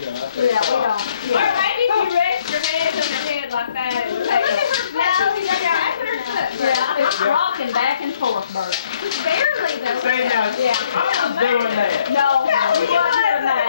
you know, I Yeah, we don't, Or maybe if you rest your hands on your head like that, it would take a. No, he doesn't. Yeah, it's rocking back and forth, Bert. Barely though. Say now, Yeah. I was doing that. No, we wasn't doing that.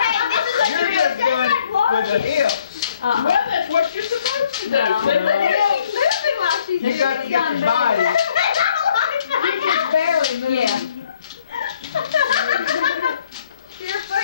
Hey, this is what You're you're just doing it with the hips. Uh-uh. Well, that's what you're supposed to do. No. See, look at No. it. moving while she's doing it. You got to get your body. Barely moving. Yeah. Your foot That's why it's got the, Well, the, it- it- Look at her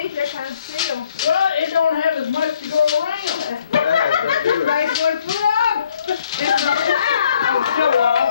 feet, they're kind of still. Well, it don't have as much to go around. that has to do it. Nice one put up. It's not Wow. show off.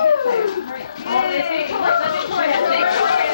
Oh, it's Victoria, let Victoria,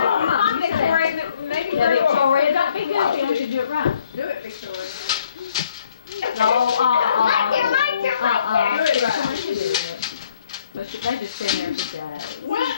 Come on, Victoria, maybe Yeah, Victoria. Victoria, don't be goofy, don't you do it right. Do it, Victoria. No. Right there, right there, right there. Do it right. Why don't you do it? But she- they just stand there for days. What?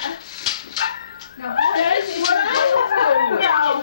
No, That's what I was no,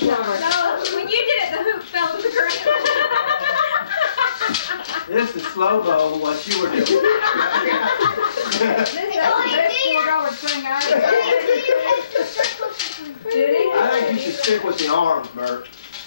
No, you weren't. no. When you did it, the hoop fell to the ground. This is slow mo, what you were doing. This is the best four dollar thing I ever Did he? I think you should stick with the arms, Bert.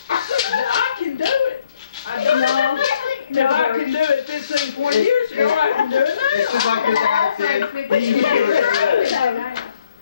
I can do it. I don't know. No. I can do it 15, 20 years ago, I can do it now. It's just like your dad said,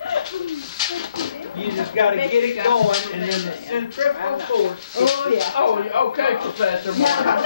he can do it today. You just gotta get it going and then the centrifugal force. Oh, yeah. Oh, okay, Professor Martin. That's-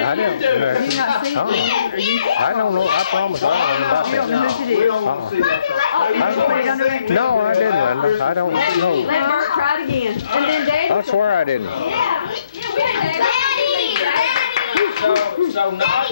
I don't know. You not see Oh, it? I don't know, I promise I don't know about You don't know that. who it We is. don't want to. I- No, I didn't, Linda, I don't know. Let Bert try it again. And then Daddy. I swear I didn't. Yeah. Daddy, Daddy. So, so not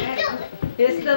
It's the,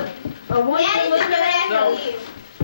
uh, one Daddy's that looks gonna at. you.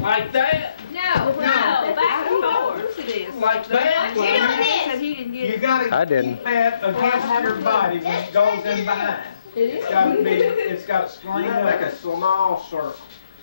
Like that, No, no, back and forth. like that. You're doing this. he didn't You gotta I didn't. keep that against your body when it goes in behind. It is. It's gotta be, it's gotta You screen gotta make up. a small circle.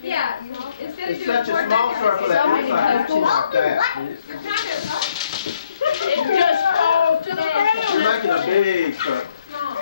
Yeah, instead of It's doing such a small circle it's that so looks many like, coaches. like that. You're kind of, It just falls to the ground. You're making a big circle.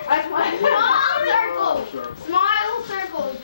That's why. Small Small circles, circle. small circles.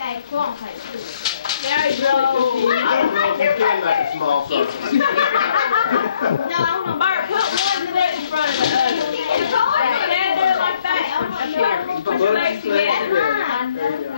Okay, come on, Taylor. Now he's really confused. I don't know if you can make a small circle. No, I don't know. Bart, put one foot in front of the other. It's hard. Now do it like that. Up here. Put your legs together.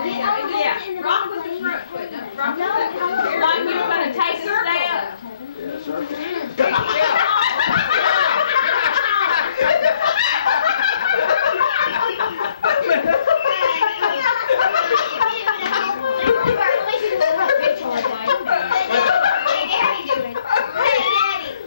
Yeah, Rock with the front foot. no, Rock with that foot. like you were gonna take a step. Yeah, circle.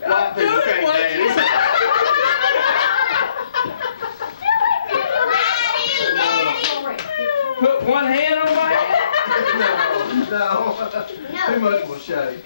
White people can't dance. Put one hand on my head. No, no. Too much will shake.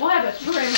We'll have a trimmer in here.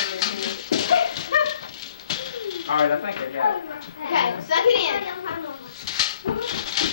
Alright, I think I got it. Okay, suck it in.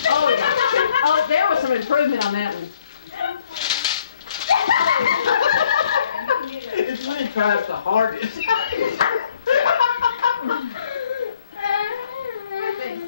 Oh, yeah. Oh, there was some improvement on that one. It's when it tries the hardest.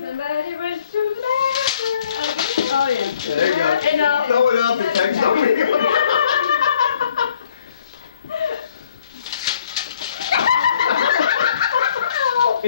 Somebody went to the bathroom. Oh, yeah. There you go. And, uh, Throw it up and take over.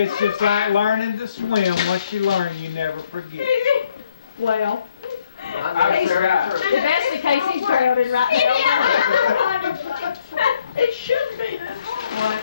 It's just like learning to swim. Once you learn, you never forget. Well, That's very Right. true. if that's the case, he's drowning right now. It shouldn't be that hard.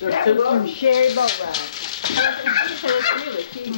There's two of them. Sherry boat ride. So it's really cute.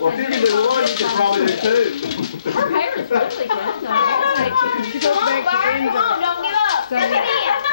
Well, if you can do one, you can probably do two. Her hair is really good. though. She goes back to Come on, don't give up. Suck it in.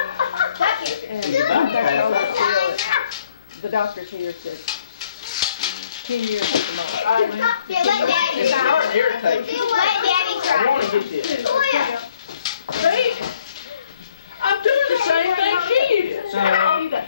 Suck it. The doctor's here said ten years at the most. Yeah, let daddy It's try. starting to. Let daddy I try. wanna get this. See? I'm doing the same thing she is. Oh, you got.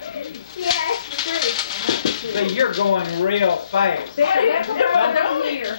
Yeah, it's true. See, you're going real fast. Daddy, that's what I I'm don't doing. hear.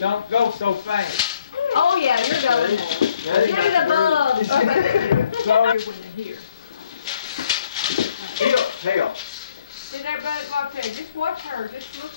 Don't go so fast. Oh, yeah, you're going now. There you Look at the bubs. Slow. When they're here. Heel, tail. Did everybody like that? Just watch her, just look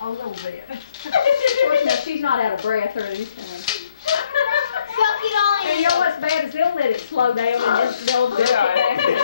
a little bit. Of course, now, she's not out of breath or anything. Suck it all And in. you know what's bad happens, they'll let it slow down and then they'll duck it back in there.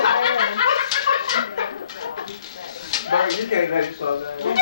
Bert, you can't let it slow down. You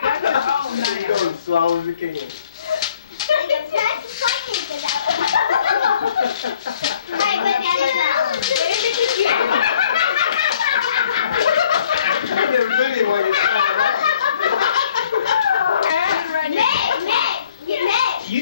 got your own You now. go as slow as you can. I never seen anyone get slowed down. You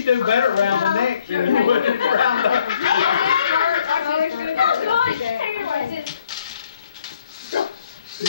do better around the neck than you would around the.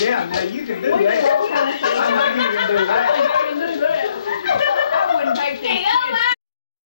Yeah, now you can do that. I know you can do that.